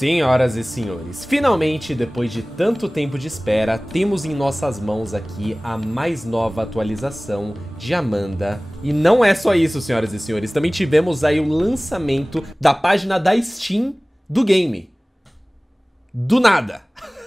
Senhoras e senhores, finalmente, depois de tanto tempo de espera, temos em nossas mãos aqui a mais nova atualização de Amanda. E não é só isso, senhoras e senhores, também tivemos aí o lançamento da página da Steam do game. Do nada.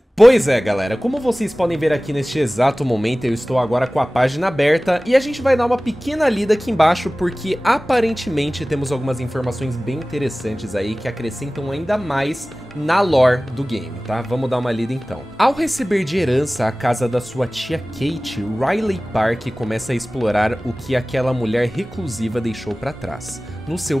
Pois é, galera, como vocês podem ver aqui neste exato momento, eu estou agora com a página aberta e a gente vai dar uma pequena lida aqui embaixo porque aparentemente temos algumas informações bem interessantes aí que acrescentam ainda mais na lore do game, tá? Vamos dar uma lida então. Ao receber de herança a casa da sua tia Kate, Riley Park começa a explorar o que aquela mulher reclusiva deixou para trás. No seu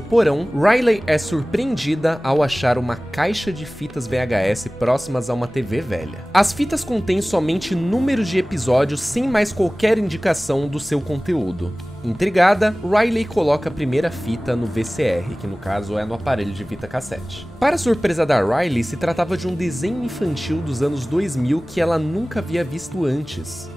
porão, Riley é surpreendida ao achar uma caixa de fitas VHS próximas a uma TV velha. As fitas contêm somente números de episódios sem mais qualquer indicação do seu conteúdo. Intrigada, Riley coloca a primeira fita no VCR, que no caso é no aparelho de fita cassete. Para surpresa da Riley, se tratava de um desenho infantil dos anos 2000 que ela nunca havia visto antes.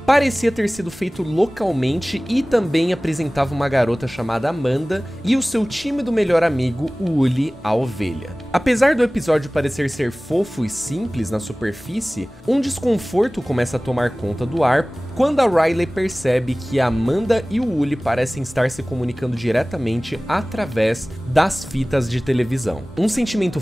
Parecia ter sido feito localmente e também apresentava uma garota chamada Amanda e o seu tímido melhor amigo, Uli, a ovelha. Apesar do episódio parecer ser fofo e simples na superfície, um desconforto começa a tomar conta do ar quando a Riley percebe que Amanda e o Uli parecem estar se comunicando diretamente através das fitas de televisão. Um sentimento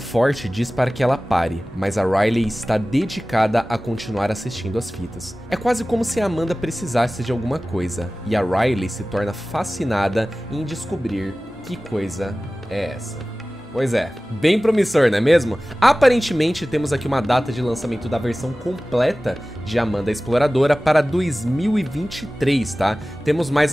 forte diz para que ela pare, mas a Riley está dedicada a continuar assistindo as fitas. É quase como se a Amanda precisasse de alguma coisa, e a Riley se torna fascinada em descobrir que coisa é essa. Pois é, bem promissor, não é mesmo? Aparentemente temos aqui uma data de lançamento da versão completa de Amanda Exploradora para 2023, tá? Temos mais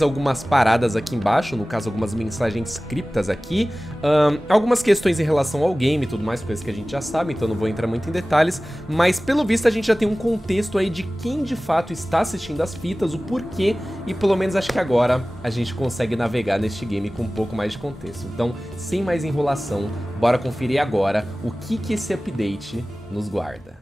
algumas paradas aqui embaixo, no caso algumas mensagens criptas aqui, um, algumas questões em relação ao game e tudo mais, coisas que a gente já sabe, então não vou entrar muito em detalhes, mas pelo visto a gente já tem um contexto aí de quem de fato está assistindo as fitas, o porquê, e pelo menos acho que agora a gente consegue navegar neste game com um pouco mais de contexto. Então, sem mais enrolação, bora conferir agora o que, que esse update nos guarda.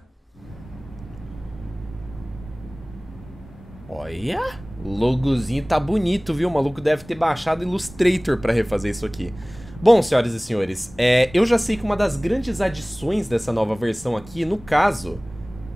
Olha, o logozinho tá bonito, viu? O maluco deve ter baixado Illustrator para refazer isso aqui. Bom, senhoras e senhores, é, eu já sei que uma das grandes adições dessa nova versão aqui, no caso,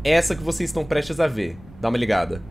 é essa que vocês estão prestes a ver. Dá uma ligada.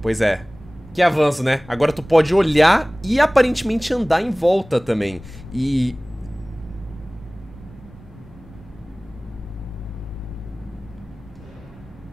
Pois é, que avanço, né? Agora tu pode olhar e aparentemente andar em volta também. E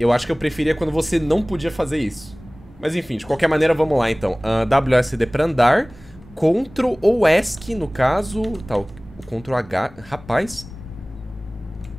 Eu acho que eu preferia quando você não podia fazer isso. Mas enfim, de qualquer maneira, vamos lá então. Uh, WSD para andar. Ctrl ou ESC, no caso. Tá, o Ctrl H. Rapaz.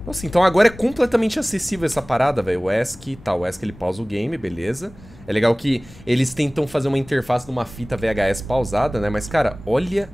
Nossa, então agora é completamente acessível essa parada, velho. O ESC, tá, o ESC ele pausa o game, beleza. É legal que eles tentam fazer uma interface de uma fita VHS pausada, né? Mas, cara, olha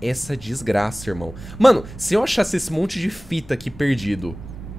essa desgraça, irmão. Mano, se eu achasse esse monte de fita aqui perdido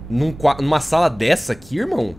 num, numa sala dessa aqui, irmão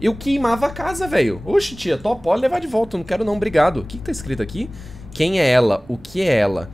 eu queimava a casa, velho. Oxe, tia, top, pode levar de volta, não quero não, obrigado. O que, que tá escrito aqui? Quem é ela? O que é ela?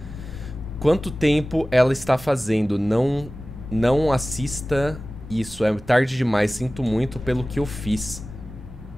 Quanto tempo ela está fazendo? Não, não assista isso, é tarde demais, sinto muito pelo que eu fiz.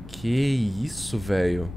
Que isso, velho.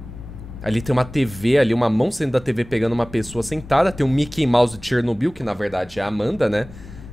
Ali tem uma TV ali, uma mão saindo da TV pegando uma pessoa sentada. Tem um Mickey Mouse de Chernobyl, que na verdade é a Amanda, né?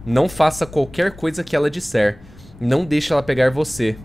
Não faça qualquer coisa que ela disser. Não deixe ela pegar você.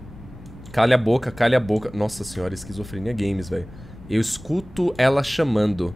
Calha a boca, calha a boca. Nossa senhora, esquizofrenia games, velho. Eu escuto ela chamando.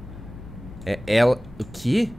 É ela... O quê?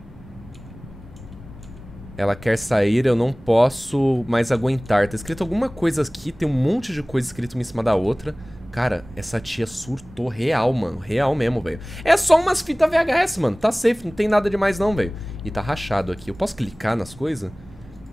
Ela quer sair, eu não posso mais aguentar. Tá escrito alguma coisa aqui, tem um monte de coisa escrito uma em cima da outra. Cara, essa tia surtou real, mano. Real mesmo, velho. É só umas fitas VHS, mano. Tá safe, não tem nada demais não, velho. E tá rachado aqui. Eu posso clicar nas coisas?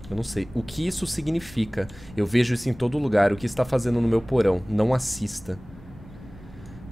Eu não sei. O que isso significa? Eu vejo isso em todo lugar. O que está fazendo no meu porão? Não assista.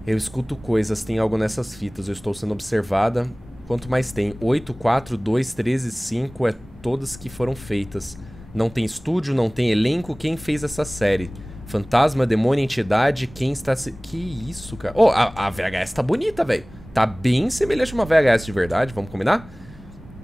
Eu escuto coisas, tem algo nessas fitas. Eu estou sendo observada. Quanto mais tem? 8, 4, 2, 13, 5 é todas que foram feitas. Não tem estúdio, não tem elenco. Quem fez essa série? Fantasma, demônio, entidade, quem está... Se... Que isso, cara? Oh, a, a VHS tá bonita, velho. Tá bem semelhante a uma VHS de verdade, vamos combinar?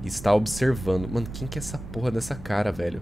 Está observando. Mano, quem que é essa porra dessa cara, velho?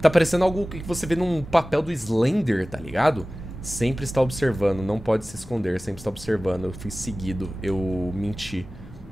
Tá parecendo algo que você vê num papel do Slender, tá ligado? Sempre está observando, não pode se esconder, sempre está observando. Eu fui seguido, eu menti.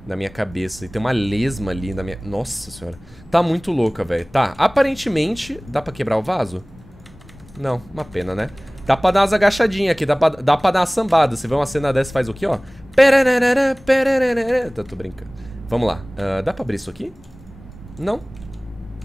na minha cabeça. E tem uma lesma ali na minha... Nossa senhora. Tá muito louca, velho. Tá, aparentemente... Dá pra quebrar o vaso? Não, uma pena, né? Dá pra dar umas agachadinhas aqui, dá pra, dá pra dar uma sambada. Você vê uma cena dessa faz o quê, ó? Tá, tô brincando. Vamos lá. Uh, dá pra abrir isso aqui? Não.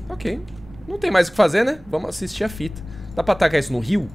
Ok. Não tem mais o que fazer, né? Vamos assistir a fita. Dá pra atacar isso no rio?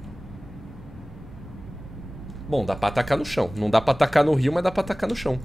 Bom, dá pra atacar no chão. Não dá pra atacar no rio, mas dá pra atacar no chão.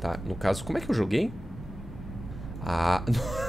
Tá, no caso, como é que eu joguei? Ah,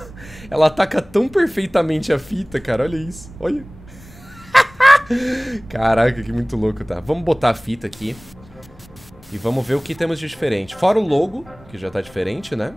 ela ataca tão perfeitamente a fita, cara. Olha isso. Olha. Caraca, que muito louco, tá? Vamos botar a fita aqui. E vamos ver o que temos de diferente. Fora o logo, que já tá diferente, né?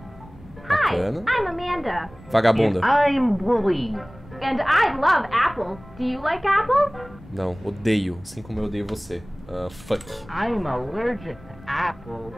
Bacana. Hi, I'm Amanda. Vagabunda. And I'm Wooly. And I love apples. Do you like apples? Não, odeio. Assim como eu odeio você. Uh, fuck. I'm allergic to apples.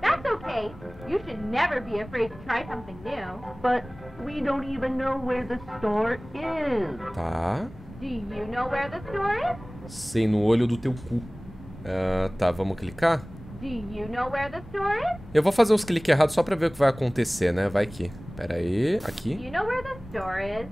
That's okay. You should never be afraid to try something new. But we don't even know where the store is. Tá. Do you know where the store is? Sei no olho do teu cu. Uh, tá, vamos clicar? Do you know where the store is? Eu vou fazer os cliques errados só pra ver o que vai acontecer, né? Vai que. Pera aí, Do aqui. you know where the store is?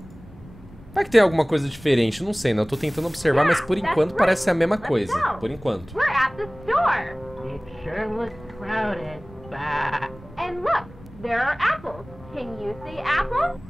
Vai que tem alguma coisa diferente, não sei, né? Eu tô tentando observar, mas por enquanto parece ser a mesma coisa. Por enquanto. We're at the store. It sure looks crowded. Bah. And look, there are apples. Can you see apple?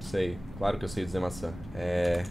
Sei, claro que eu sei dizer maçã. É.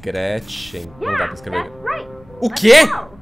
Gretchen. Não dá Yeah, pra escrever. right. O Let's quê? go.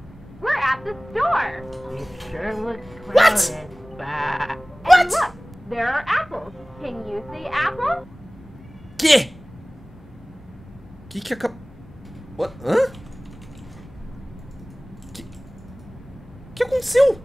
At the store. It sure looks crowded. Bah. And look, there are apples. Can you see apple? Que? Que que acabou... What? Hã? Que... que aconteceu?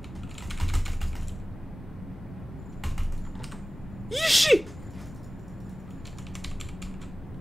Ixi!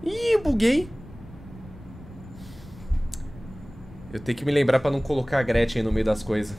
Ih, buguei. Eu tenho que me lembrar pra não colocar a Gretchen no meio das coisas.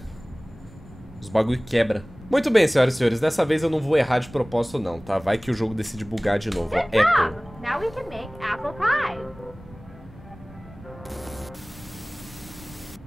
Os bagulho quebra. Muito bem, senhoras e senhores. Dessa vez eu não vou errar de propósito não, tá? Vai que o jogo decide bugar de novo. Ó, Good Apple. Now we can make apple pie.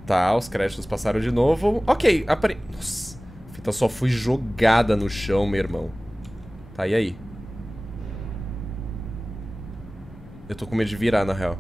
Tá, os créditos passaram de novo. Ok, apare... Nossa, a fita só foi jogada no chão, meu irmão. Tá, e aí? Eu tô com medo de virar, na real.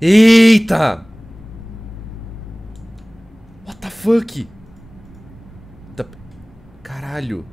Eita! What the fuck? Caralho.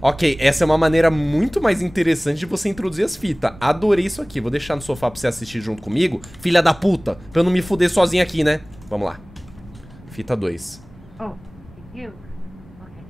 Ok, essa é uma maneira muito mais interessante de você introduzir as fitas. Adorei isso aqui. Vou deixar no sofá pra você assistir junto comigo. Filha da puta. Pra eu não me fuder sozinho aqui, né? Vamos lá. Fita 2. Oh, you. Okay.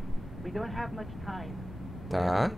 We don't have much time. Tá.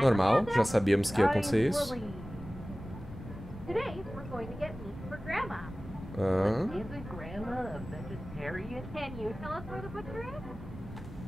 Normal. Já sabíamos que ia acontecer isso. Today we're going to get meat for Grandma. Isn't Grandma a vegetarian? Can you tell us where the butcher is?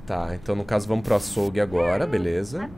tá, então no caso vamos pro açougue agora, beleza.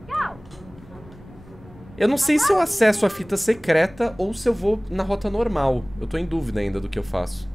Eu não sei se eu acesso a fita secreta ou se eu vou na rota normal. Eu tô em dúvida ainda do que eu faço.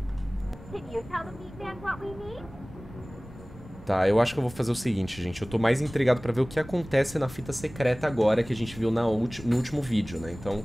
Tá, eu acho que eu vou fazer o seguinte, gente. Eu tô mais intrigado pra ver o que acontece na fita secreta agora que a gente viu na ulti- no último vídeo, né? Então,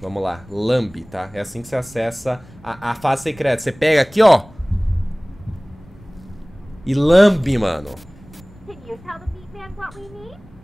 vamos lá. Lambe, tá? É assim que você acessa a, a fase secreta. Você pega aqui, ó. E lambe, mano.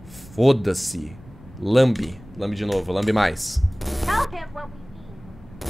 Foda-se. Lambe. Lambe de novo. Lambe mais.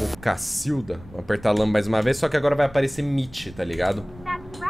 Ô, Cacilda. Vou apertar lambe mais uma vez, só que agora vai aparecer Mitch, tá ligado?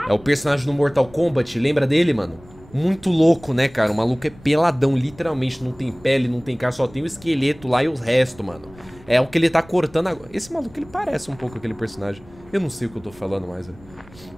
É o personagem do Mortal Kombat, lembra dele, mano? Muito louco, né, cara? O maluco é peladão, literalmente. Não tem pele, não tem cara, só tem o esqueleto lá e os restos, mano. É o que ele tá cortando agora. Esse maluco, ele parece um pouco aquele personagem. Eu não sei o que eu tô falando mais, velho.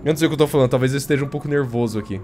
Eu não sei o que eu tô falando, talvez eu esteja um pouco nervoso aqui.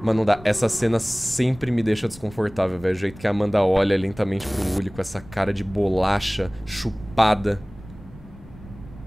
Mano, não dá. Essa cena sempre me deixa desconfortável, velho. O jeito que a Amanda olha lentamente pro Uli com essa cara de bolacha chupada.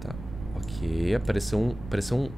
Tá, ok. Apareceu um. Apareceu um.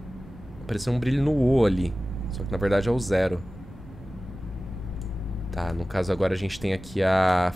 Apareceu um brilho no O ali. Só que na verdade é o zero. Tá, no caso agora a gente tem aqui a,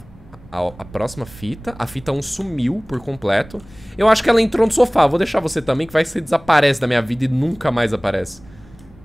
a. a próxima fita. A fita 1 sumiu por completo. Eu acho que ela entrou no sofá. Vou deixar você também, que vai você desaparece da minha vida e nunca mais aparece.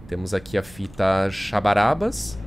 Temos aqui a fita Chabarabas.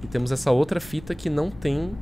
E temos essa outra fita que não tem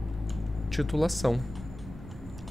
titulação.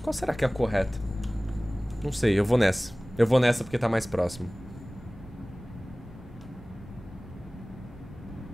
Qual será que é a correta? Não sei, eu vou nessa. Eu vou nessa porque tá mais próximo.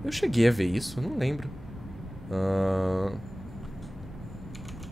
Eu cheguei a ver isso, não lembro. Ah,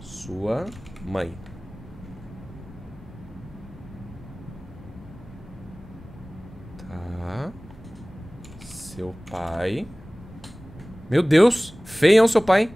sua mãe. Tá. Seu pai. Meu Deus! Feião seu pai!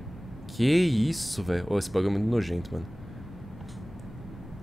Que isso, velho. Oh, esse bagulho é muito nojento, mano.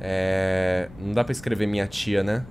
É... Não dá pra escrever minha tia, né?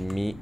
Mi...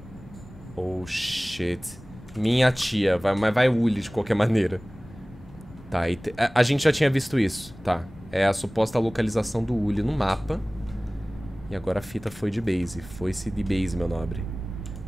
Oh, shit. Minha tia. Vai, mas vai Uli de qualquer maneira. Tá, te... a, a, gente já tinha visto isso. Tá. É a suposta localização do Uli no mapa. E agora a fita foi de base. Foi-se de base, meu nobre.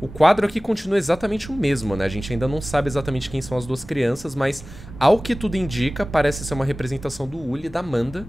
O quadro aqui continua exatamente o mesmo, né? A gente ainda não sabe exatamente quem são as duas crianças, mas ao que tudo indica, parece ser uma representação do Uli e da Amanda,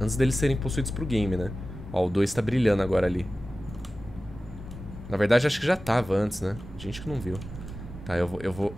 antes deles serem possuídos pro game, né? Ó, o 2 tá brilhando agora ali. Na verdade, acho que já tava antes, né? Gente que não viu. Tá, eu vou... Eu vou...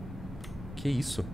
Que isso?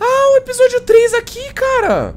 Ah, o episódio 3 aqui, cara!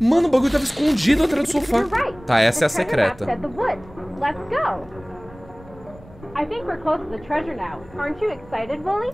Mano, o bagulho tava escondido atrás do sofá. Tá, essa é a secreta. Let's go! I think we're close to the treasure now. Aren't you excited, Wooly?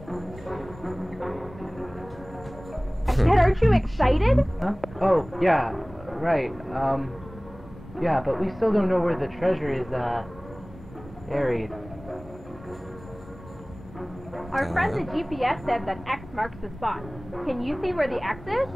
I said, aren't you excited? Huh? Oh, yeah, right. Um, yeah, but we still don't know where the treasure is, uh, buried. Our friend the GPS said that X marks the spot. Can you see where the X is?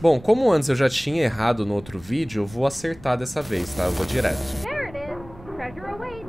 Bom, como antes eu já tinha errado no outro vídeo, eu vou acertar dessa vez, tá? Eu vou direto. There it is. Treasure awaits.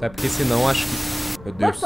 É porque senão acho que... Meu Deus.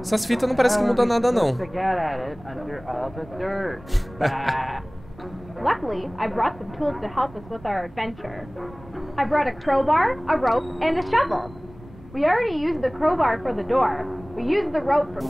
Essas fitas não parecem que mudam nada, não. Luckily, I brought some tools to help us with our adventure. I brought a crowbar, a rope, and a shovel. We already used the crowbar for the door. We used the rope for...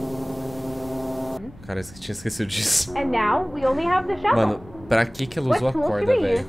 Cara, eu tinha esquecido disso. And now, we only have the shovel. Mano, pra que que ela usou a corda, velho?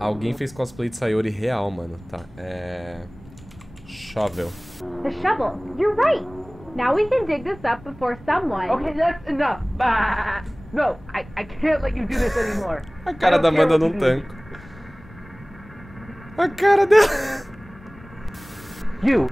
Alguém fez cosplay de Sayori real, mano. Tá, é... Shovel. The shovel. You're right. Now we can dig this up before someone. Okay, that's enough. Ah, no, I, I can't let you do this anymore. A cara da Amanda num tanco. A cara dela. You,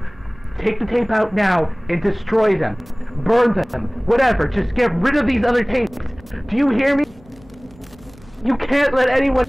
take the tape out now and destroy them. Burn them. Whatever. Just get rid of these other tapes. Do you hear me? You can't let anyone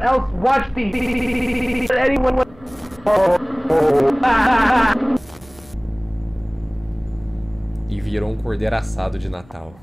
else watch these. Let anyone. E virou um cordeiro assado de Natal.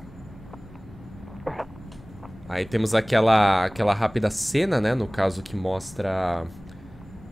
Aí temos aquela, aquela rápida cena, né? No caso que mostra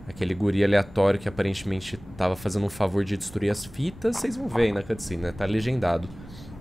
aquele guri aleatório que aparentemente tava fazendo um favor de destruir as fitas. Vocês vão ver aí na cutscene, né? Tá legendado.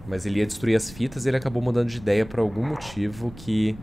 Mas ele ia destruir as fitas e ele acabou mudando de ideia por algum motivo que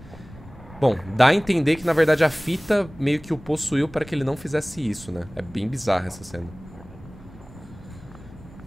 Bom, dá a entender que na verdade a fita meio que o possuiu para que ele não fizesse isso, né? É bem bizarra essa cena.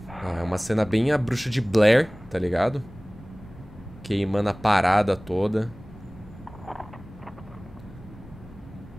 Ah, é uma cena bem a bruxa de Blair, tá ligado? Queimando a parada toda.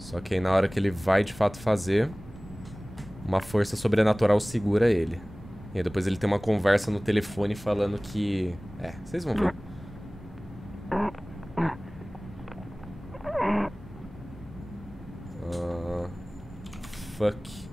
Só que aí na hora que ele vai de fato fazer, uma força sobrenatural segura ele. E aí depois ele tem uma conversa no telefone falando que... É, vocês vão ver. fuck?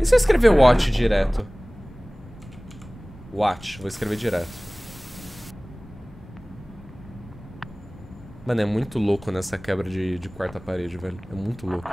E se eu escrever watch direto? Watch, vou escrever direto. Mano, é muito louco nessa quebra de, de quarta parede, velho. É muito louco.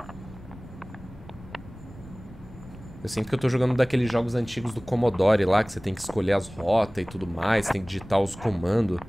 Eu sinto que eu tô jogando daqueles jogos antigos do Commodore lá, que você tem que escolher as rotas e tudo mais, tem que digitar os comandos.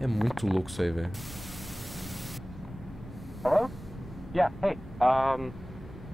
É muito louco isso aí, velho. Hello? Yeah, hey, um,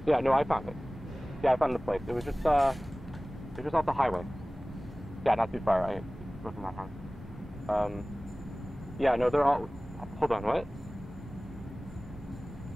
yeah, no, I found it. Yeah, I found the place. It was just, uh, it was just off the highway. Yeah, not too far. I wasn't that far. Um, yeah, no, they're all, hold on, what?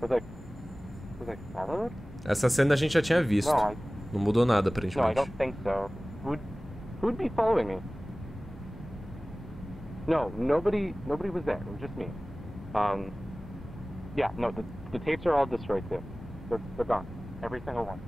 Was I, was I followed? Essa cena a gente já tinha visto. No, I, Não mudou nada, aparentemente. No, I don't think so. Who'd, who'd be following me? No, nobody, nobody was there. It was just me. Um, yeah, no, the, the tapes are all destroyed too. They're, they're gone. Every single one.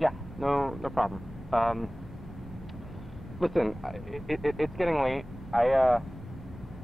Yeah, no, no problem. Um, listen, it, it, it's getting late. I, uh,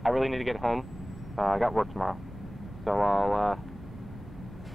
I really need to get home. Uh, I got work tomorrow. So I'll, uh,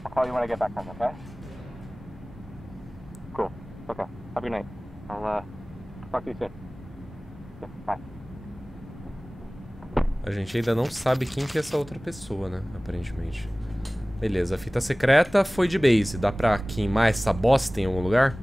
I'll call you when I get back home, okay? Cool. Okay. Have a good night. I'll, uh, talk to you soon. Yeah, bye. A gente ainda não sabe quem que é essa outra pessoa, né? Aparentemente. Beleza, a fita secreta foi de base. Dá pra queimar essa bosta em algum lugar?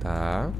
Tá.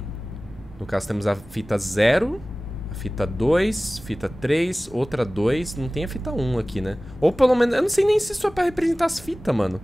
No caso temos a fita 0, a fita 2, fita 3, outra 2. Não tem a fita 1 aqui, né? Ou pelo menos... Eu não sei nem se isso é pra representar as fitas, mano.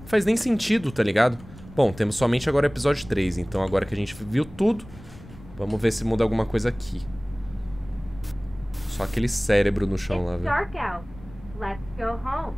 Não faz nem sentido, tá ligado? Bom, temos somente agora o episódio 3. Então agora que a gente viu tudo, vamos ver se muda alguma coisa aqui. Só aquele cérebro no chão lá, velho. dark out. Let's go home.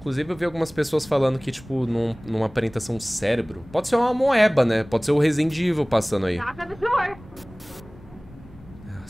Inclusive eu vi algumas pessoas falando que, tipo, num, numa aparentação cérebro. Pode ser uma moeba, né? Pode ser o Resident Evil passando aí. Knock on the door.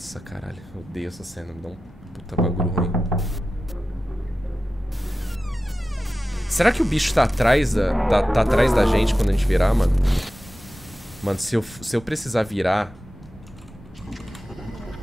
Nossa, caralho. Eu odeio essa cena. Me dá um puta bagulho ruim. Será que o bicho tá atrás da, tá, tá atrás da gente quando a gente virar, mano? Mano, se eu, se eu precisar virar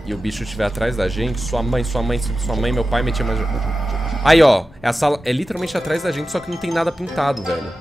e o bicho estiver atrás da gente, sua mãe, sua mãe, sua mãe, meu pai metia mais... Aí, ó. É a sala... É literalmente atrás da gente, só que não tem nada pintado, velho.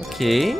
Ok.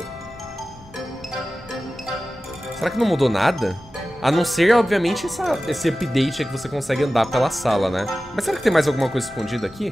Será que não mudou nada? A não ser, obviamente, essa, esse update que você consegue andar pela sala, né? Mas será que tem mais alguma coisa escondida aqui?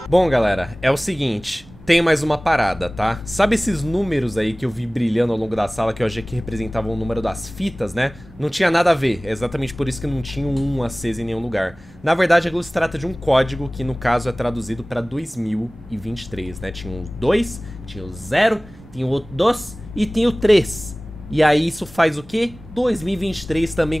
Bom, galera, é o seguinte. Tem mais uma parada, tá? Sabe esses números aí que eu vi brilhando ao longo da sala que eu achei que representavam o número das fitas, né? Não tinha nada a ver. É exatamente por isso que não tinha um 1 aceso em nenhum lugar. Na verdade, aquilo se trata de um código que, no caso, é traduzido para 2023, né? Tinha o 2, tinha o 0, tinha o outro 2 e tinha o 3. E aí isso faz o quê? 2023, também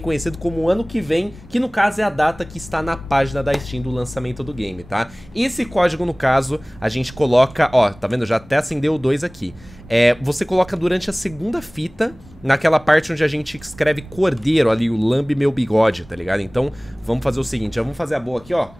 conhecido como ano que vem, que no caso é a data que está na página da Steam do lançamento do game, tá? Esse código, no caso, a gente coloca, ó, tá vendo? Já até acendeu o 2 aqui. É, você coloca durante a segunda fita, naquela parte onde a gente escreve cordeiro ali, o lambe meu bigode, tá ligado? Então, vamos fazer o seguinte, já vamos fazer a boa aqui, ó.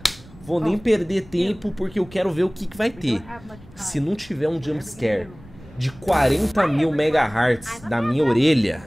Vou nem perder tempo porque eu quero ver o que, que vai ter. Se não tiver um jumpscare de 40 mil megahertz da minha orelha,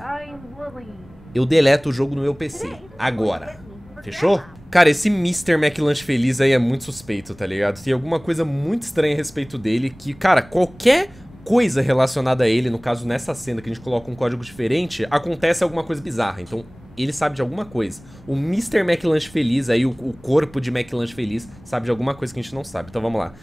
eu deleto o jogo no meu PC. Agora. Fechou? Cara, esse Mr. McLunch Feliz aí é muito suspeito, tá ligado? Tem alguma coisa muito estranha a respeito dele que, cara, qualquer coisa relacionada a ele, no caso nessa cena que a gente coloca um código diferente, acontece alguma coisa bizarra. Então, ele sabe de alguma coisa. O Mr. McLunch Feliz aí, o, o corpo de McLunch Feliz, sabe de alguma coisa que a gente não sabe. Então vamos lá.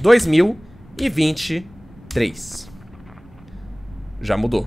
2023. Já mudou.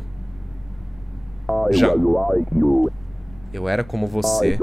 Já. Eu era como você.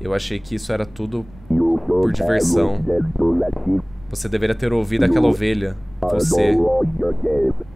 Eu achei que isso era tudo por diversão. Você deveria ter ouvido aquela ovelha. Você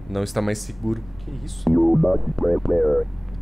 não está mais seguro. Que isso?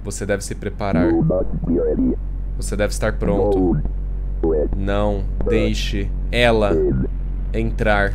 Você deve se preparar. Você deve estar pronto. Não deixe ela entrar.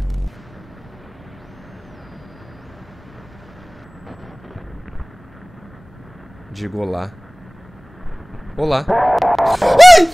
Digo olá. Olá. Ai!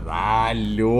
Caralho!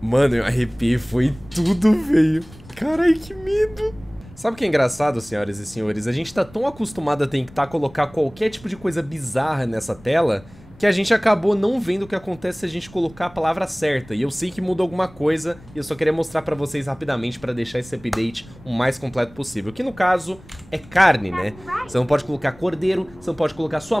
Mano, eu arrepiei, foi tudo, velho. Carai, que medo. Sabe o que é engraçado, senhoras e senhores? A gente tá tão acostumado a tentar colocar qualquer tipo de coisa bizarra nessa tela que a gente acabou não vendo o que acontece se a gente colocar a palavra certa. E eu sei que mudou alguma coisa e eu só queria mostrar pra vocês rapidamente pra deixar esse update o mais completo possível. Que no caso é carne, né? Você não pode colocar cordeiro, você não pode colocar sua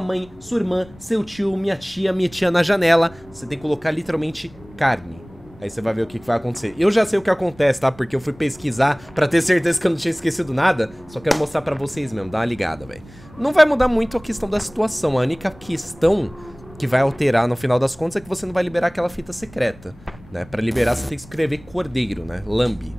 mãe, sua irmã, seu tio, minha tia, minha tia na janela. Você tem que colocar literalmente carne. Aí você vai ver o que, que vai acontecer. Eu já sei o que acontece, tá? Porque eu fui pesquisar pra ter certeza que eu não tinha esquecido nada. Só quero mostrar pra vocês mesmo, dá uma ligada, velho. Não vai mudar muito a questão da situação. A única questão que vai alterar no final das contas é que você não vai liberar aquela fita secreta, né? Pra liberar você tem que escrever cordeiro, né? Lambe.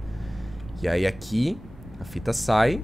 E aí aqui a fita sai.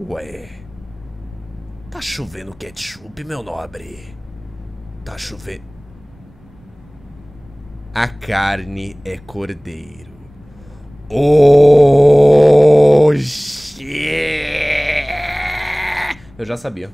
Ué. Tá chovendo ketchup, meu nobre. Tá chovendo. A carne é cordeiro. Oh, shit. Eu já sabia.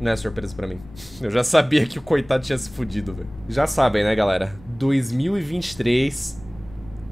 Não é surpresa pra mim. Eu já sabia que o coitado tinha se fudido, velho. Já sabem, né, galera? 2023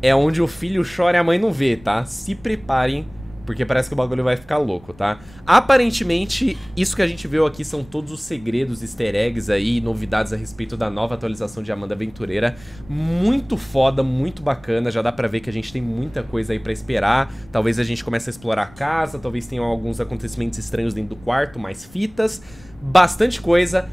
é onde o filho chora e a mãe não vê, tá? Se preparem porque parece que o bagulho vai ficar louco, tá? Aparentemente, isso que a gente viu aqui são todos os segredos, easter eggs aí, novidades a respeito da nova atualização de Amanda Aventureira. Muito foda, muito bacana, já dá pra ver que a gente tem muita coisa aí pra esperar. Talvez a gente comece a explorar a casa, talvez tenham alguns acontecimentos estranhos dentro do quarto, mais fitas bastante coisa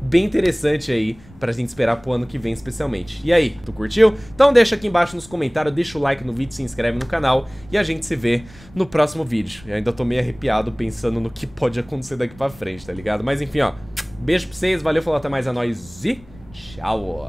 bem interessante aí pra gente esperar pro ano que vem especialmente. E aí, tu curtiu? Então deixa aqui embaixo nos comentários, deixa o like no vídeo, se inscreve no canal e a gente se vê no próximo vídeo. Eu ainda tô meio arrepiado pensando no que pode acontecer daqui pra frente, tá ligado? Mas enfim, ó, beijo pra vocês, valeu, falou, até mais, a nós e tchau!